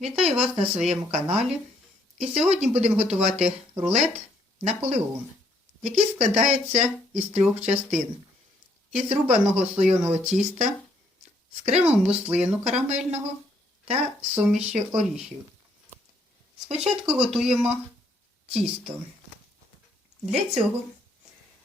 Вітаю вас на своєму каналі. І сьогодні будемо готувати рулет Наполеон, який складається із трьох частин: із рубаного слоєного тіста, з кремом муслину карамельного та суміші оріхів. Спочатку готуємо тісто. Для цього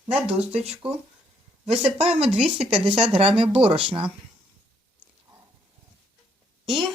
на досточку висипаємо 250 грамів борошна і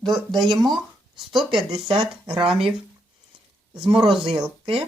додаємо 150 грамів з морозилки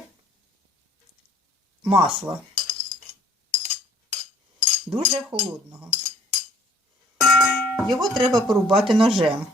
масла. Дуже холодного. Його треба порубати ножем.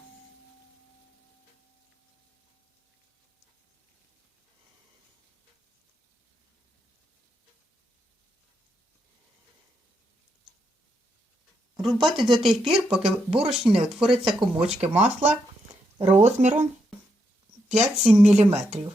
Рубати до тих пір, поки борошні не утвориться комочки масла розміром 5-7 мм.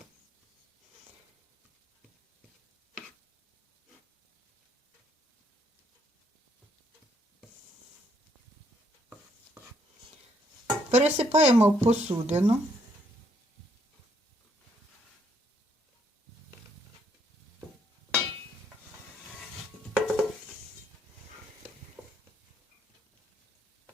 Пересипаємо посудину.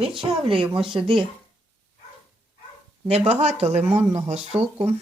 Вичавлюємо сюди небагато лимонного соку.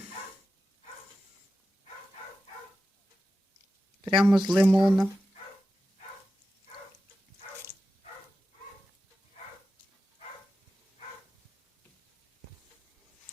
Прямо з лимона.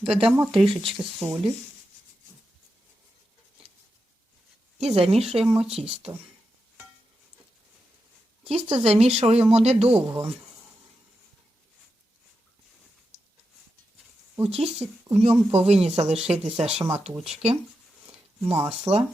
Додамо трішечки солі і замішуємо тісто. Тісто замішуємо недовго. У тісті в ньому повинні залишитися шматочки, масла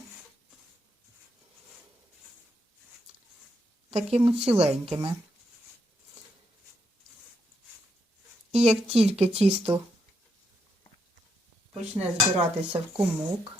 такими ціленькими. І як тільки тісто почне збиратися в комок,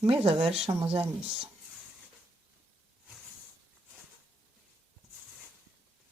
ми завершимо заміс.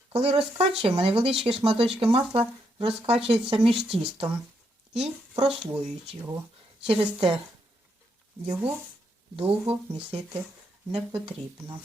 Коли розкачуємо, невеличкі шматочки масла розкачуються між тістом і прослоюють його. Через те його довго місити не потрібно.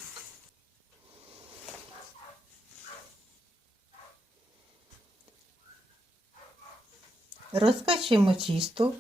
Розкачуємо тісто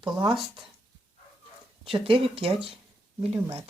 пласт 4-5 мм.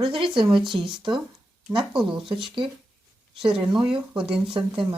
Розрізаємо тісто на полосочки шириною 1 см.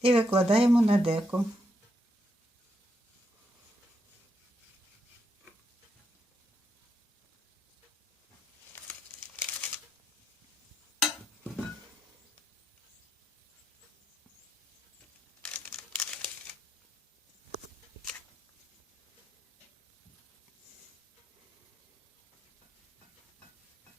І викладаємо на деко.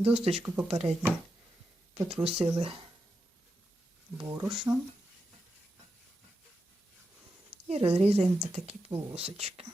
Досточку попередньо потрусили борошном і розрізаємо на такі полосочки.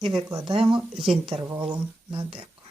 І викладаємо з інтервалом на деко.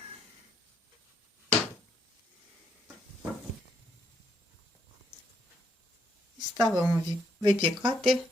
І ставимо випікати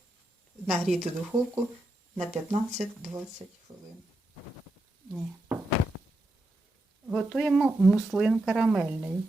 на гріту духовку на 15-20 хвилин. Ні. Готуємо муслин карамельний.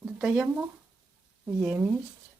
Додаємо в ємність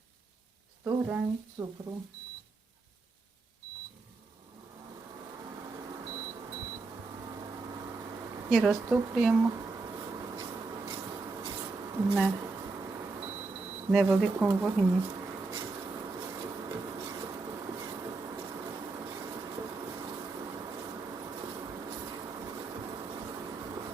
100 грамів цукру. І розтоплюємо на невеликому вогні.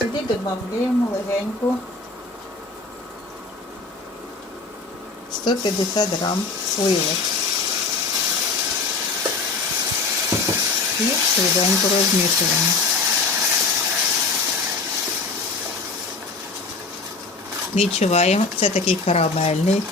Сюди додаємо легенько 150 грам сливок. І швиденько розмішуємо. Відчуваємо, це такий карамельний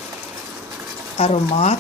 аромат.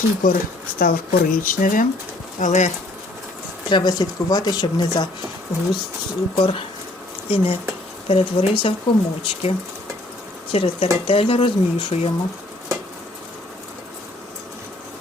Цукор став коричневим, але треба слідкувати, щоб не загус цукор і не перетворився в комочки. Через це ретельно розмішуємо.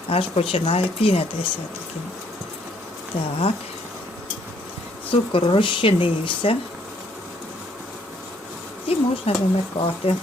Аж починає пінитися таким. Так. Цукор розчинився. І можна вимикати.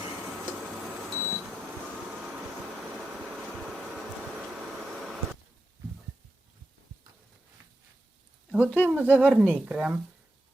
Готуємо заварний крем.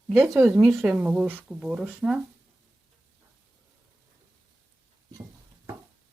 Для цього змішуємо ложку борошна,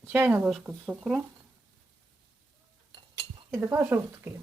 чайну ложку цукру і два жовтки.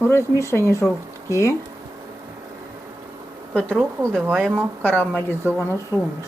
У розмішані жовтки потроху вливаємо карамелізовану суміш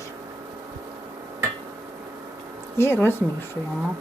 і розмішуємо.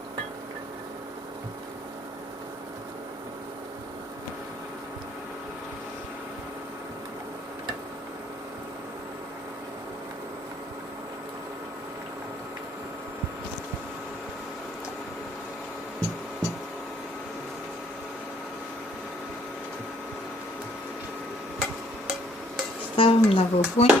Ставимо на вогонь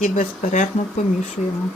і безперервно помішуємо.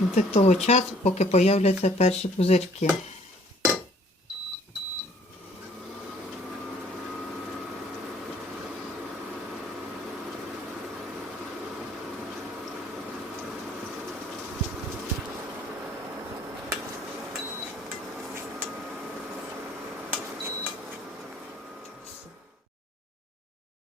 До того часу, поки появляться перші пузирки.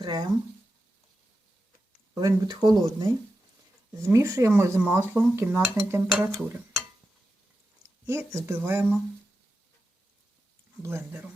Крем повинен бути холодний. Змішуємо з маслом кімнатної температури і збиваємо блендером.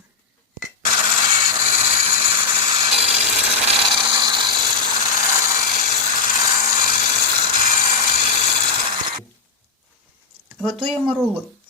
Готуємо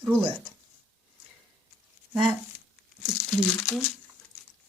рулет. На плівку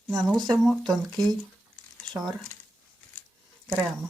наносимо тонкий шар крему.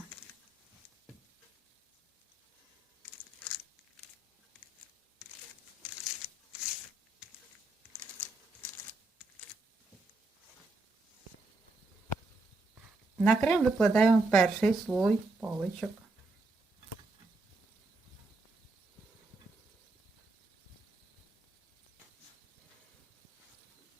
На крем викладаємо перший слой паличок.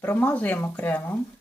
Промазуємо кремом.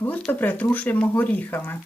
Густо притрушуємо горіхами.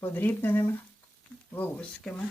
Подрібненими волоськими.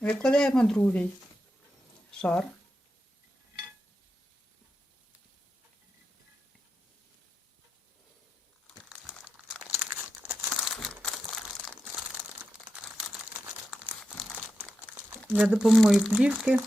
Викладаємо другий шар. За допомогою плівки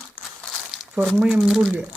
формуємо рулет.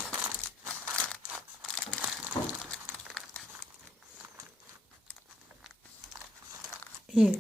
І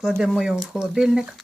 кладемо його в холодильник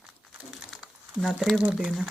на 3 години.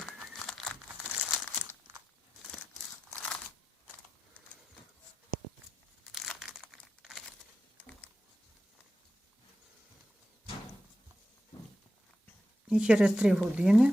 І через 3 години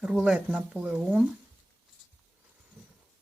рулет Наполеон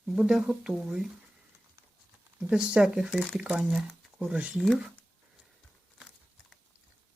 буде готовий. Без всяких випікання коржів.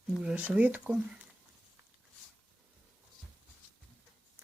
Дуже швидко.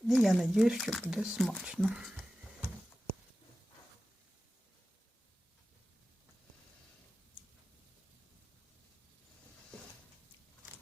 І я надіюсь, що буде смачно.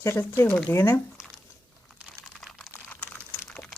Через 3 години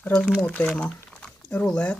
розмотуємо рулет.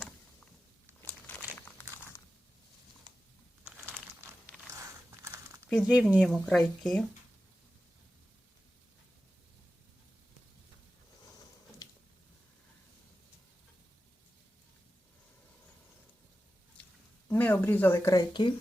Підрівнюємо крайки. Ми обрізали крайки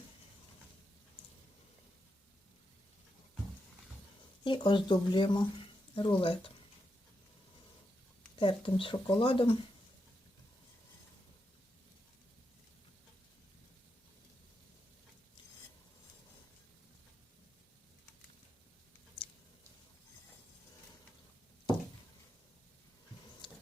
і оздоблюємо рулет тертим шоколадом.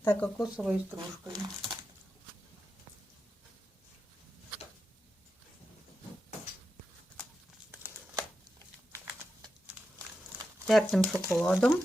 та кокосовою стружкою. Тертим шоколадом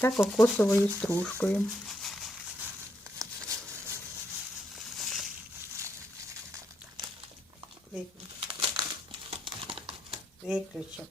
та кокосовою стружкою. Поки.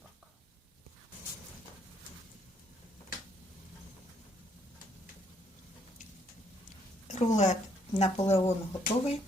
Рулет Наполеон готовий.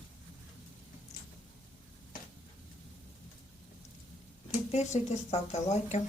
Підписуйтесь, ставте лайки.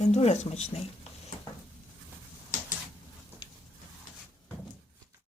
Він дуже смачний.